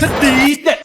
คดีเด็ด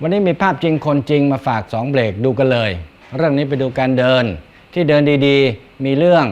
วันนี้มีภาพจริงคนจริงมาฝาก2เบรกดูกันเลย เรื่องนี้ไปดูการเดิน ที่เดินดีๆ มีเรื่อง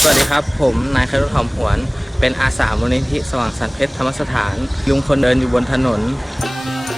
สวัสดีครับ ผมนายคารุทอมหวน เป็นอาสามูลนิธิสว่างสรรค์เพชรธรรมสถาน ลุงคนเดินอยู่บนถนน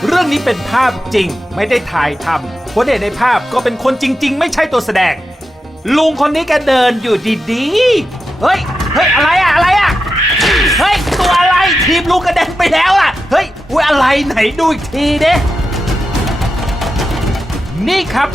เรื่องนี้เป็นภาพจริงไม่ได้ถ่ายทำคนเด่นในภาพก็เป็นคนจริง ๆ ไม่ใช่ตัวแสดง ลุงคนนี้แกเดินอยู่ดีๆ เฮ้ย เฮ้ย อะไรอะอะไรอะ ทีมลุงกระเด็นไปแล้วล่ะ เฮ้ยอุ้ยอะไรไหนดูอีกทีเด้นี่ครับ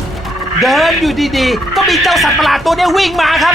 เดินอยู่ดีๆ ก็มีเจ้าสัตว์ประหลาดตัวเนี้ยวิ่งมาครับ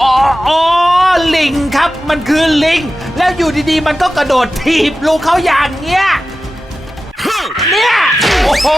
อ๋ออ๋อลิงครับ มันคือลิง แล้วอยู่ดีๆ มันก็กระโดดถีบลุงเขาอย่างเงี้ย เนี่ย โอ้โห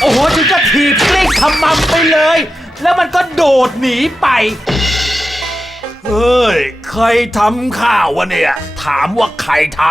โอ้โห ถึงจะถีบกลิ้งขมำไปเลย แล้วมันก็โดดหนีไป ใครทำข้าววะเนี่ย ถามว่าใครท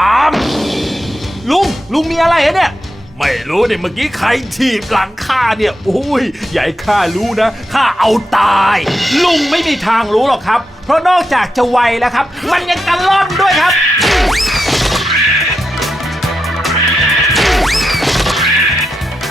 ำลุง ลุงมีอะไรฮะเนี่ย ไม่รู้เนี่ยเมื่อกี้ใครถีบหลังข้าเนี่ยโอ้ยใหญ่ข้ารู้นะข้าเอาตาย ลุงไม่มีทางรู้หรอกครับ เพราะนอกจากจะไวแล้วครับ มันยังกันล่อนด้วยครับ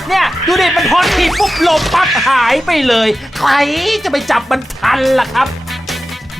เนี่ย ดูดิมันพอทีบปุ๊บหลบปั๊บหายไปเลย ใครจะไปจับมันทันล่ะครับ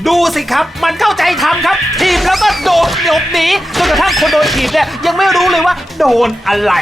ดูสิครับ มันเข้าใจทำครับทีบแล้วก็โดดหลบหนีจนกระทั่งคนโดนทีบเนี่ยยังไม่รู้เลยว่า โดนอะไร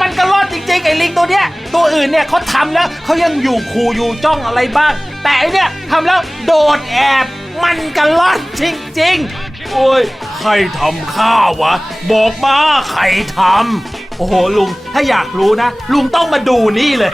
มันก็รอดจริงๆไอ้ลิงตัวเนี้ย ตัวอื่นเนี่ยเขาทำแล้วเขายังอยู่คูอยู่จ้องอะไรบ้าง แต่ไอเนี่ยทำแล้วโดดแอบ มันก็รอดจริงๆ โอ้ยใครทำข้าววะ บอกมาใครทำโอ้โหลุงถ้าอยากรู้นะ ลุงต้องมาดูนี่เลย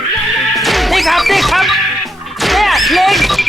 นี่ครับนี่ครับเนี่ย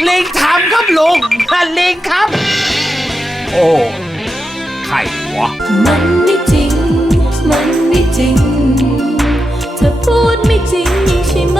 ลิงลิงทำครับลุงลิงครับ โอ้ใครวะ มันไม่จริง มันไม่จริง เธอพูดไม่จริงใช่ไหม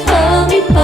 เธอไม่ไป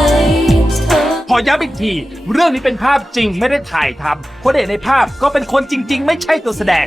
เธอ ขอย้ำอีกที เรื่องนี้เป็นภาพจริงไม่ได้ถ่ายทำคนเอกในภาพก็เป็นคนจริง ๆ ไม่ใช่ตัวแสดง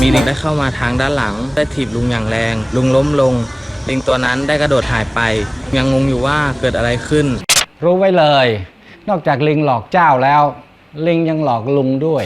มีลิงได้เข้ามาทางด้านหลัง ได้ถีบลุงอย่างแรง ลุงล้มลง ลิงตัวนั้นได้กระโดดหายไป ยังงงอยู่ว่าเกิดอะไรขึ้น รู้ไว้เลย นอกจากลิงหลอกเจ้าแล้ว ลิงยังหลอกลุงด้วย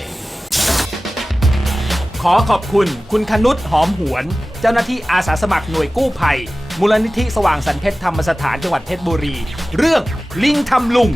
ขอขอบคุณคุณคนุษหอมหวน เจ้าหน้าที่อาสาสมัครหน่วยกู้ภัย มูลนิธิสว่างสันเพชรธรรมสถานจังหวัดเพชรบุรี เรื่องลิงทำลุง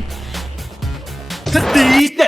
คดีเด็ด